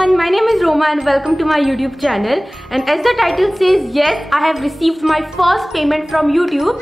everyone, my name is Roma and welcome to my YouTube channel. And as the title says, yes, I have received my first payment from YouTube.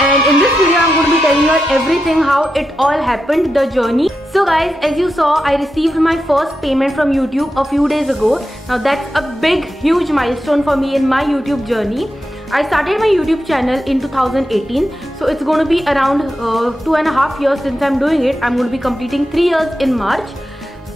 And in this video, I'm going to be telling you everything how it all happened, the journey. So guys, as you saw, I received my first payment from YouTube a few days ago. Now that's a big, huge milestone for me in my YouTube journey. I started my YouTube channel in 2018 so it's going to be around uh, two and a half years since I'm doing it. I'm going to be completing three years in March.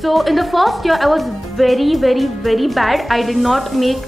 So in the first year I was very very very bad. I did not make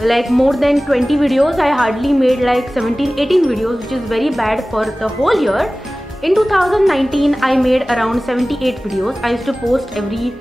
like more than 20 videos. I hardly made like 17 18 videos which is very bad for the whole year. In 2019 I made around 78 videos. I used to post every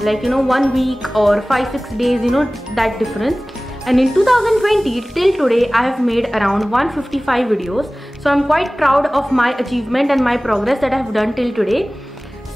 like you know one week or 5 6 days you know that difference and in 2020 till today I have made around 155 videos so I'm quite proud of my achievement and my progress that I have done till today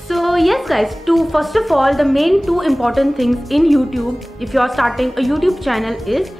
so yes guys, to first of all the main two important things in YouTube if you are starting a YouTube channel is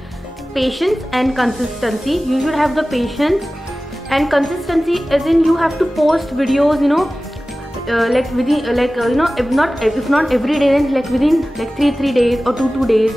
patience and consistency. You should have the patience and consistency as in you have to post videos you know uh, like within uh, like uh, you know if not if not every day then like within like 3 3 days or 2 2 days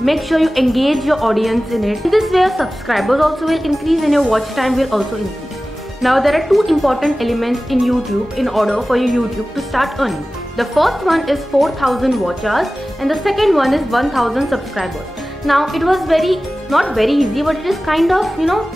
make sure you engage your audience in it. In this way your subscribers also will increase and your watch time will also increase. Now there are two important elements in YouTube in order for your YouTube to start earning. The first one is 4000 watch hours and the second one is 1000 subscribers. Now it was very not very easy but it is kind of you know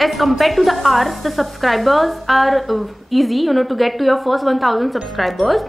as compared to the hours the subscribers are uh, easy you know to get to your first 1000 subscribers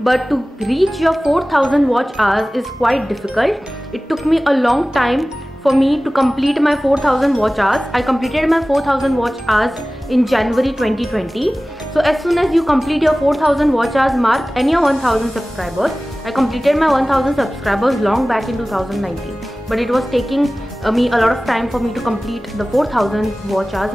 but to reach your 4000 watch hours is quite difficult. It took me a long time for me to complete my 4000 watch hours. I completed my 4000 watch hours in January 2020. So as soon as you complete your 4000 watch hours mark and your 1000 subscribers, I completed my 1000 subscribers long back in 2019. But it was taking uh, me a lot of time for me to complete the 4000 watch hours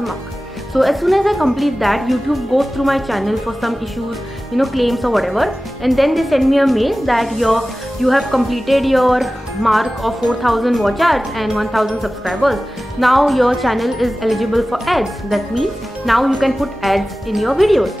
mark. So as soon as I complete that, YouTube goes through my channel for some issues, you know, claims or whatever. And then they send me a mail that your you have completed your mark of 4000 watch hours and 1000 subscribers. Now your channel is eligible for ads. That means now you can put ads in your videos.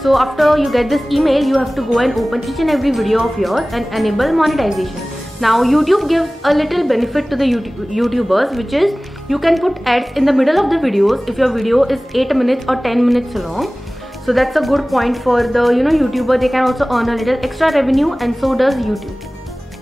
So after you get this email, you have to go and open each and every video of yours and enable monetization. Now YouTube gives a little benefit to the YouTubers which is you can put ads in the middle of the videos if your video is 8 minutes or 10 minutes long. So that's a good point for the you know YouTuber they can also earn a little extra revenue and so does YouTube.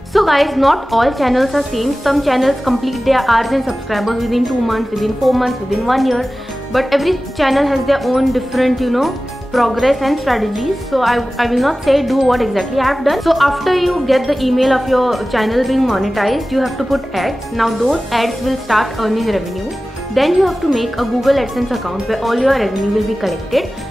So guys not all channels are same. Some channels complete their hours and subscribers within 2 months, within 4 months, within 1 year but every channel has their own different you know progress and strategies. So I, I will not say do what exactly I have done. So after you get the email of your channel being monetized you have to put ads. Now those ads will start earning revenue. Then you have to make a Google AdSense account where all your revenue will be collected.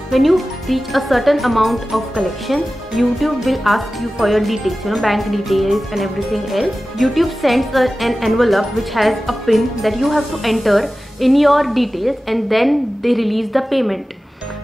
When you reach a certain amount of collection, YouTube will ask you for your details, you know, bank details and everything else. YouTube sends a, an envelope which has a pin that you have to enter in your details and then they release the payment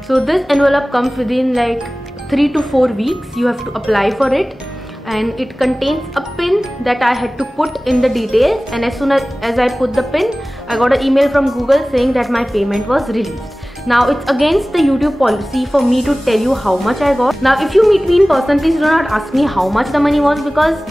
so this envelope comes within like 3 to 4 weeks. You have to apply for it. And it contains a pin that I had to put in the details. And as soon as, as I put the pin I got an email from Google saying that my payment was released. Now it's against the YouTube policy for me to tell you how much I got. Now if you meet me in person please do not ask me how much the money was because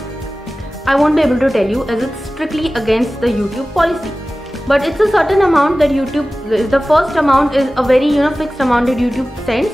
I won't be able to tell you as it's strictly against the YouTube policy but it's a certain amount that YouTube the first amount is a very you know fixed amount that YouTube sends.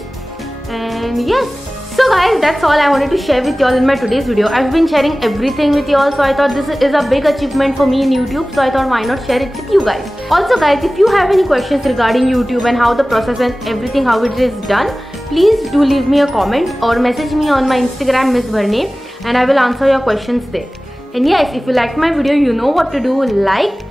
And yes. So guys that's all I wanted to share with y'all in my today's video. I've been sharing everything with y'all so I thought this is a big achievement for me in YouTube so I thought why not share it with you guys. Also guys if you have any questions regarding YouTube and how the process and everything how it is done please do leave me a comment or message me on my Instagram Miss Bharne and I will answer your questions there. And yes if you liked my video you know what to do. Like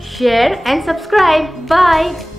share and subscribe. Bye.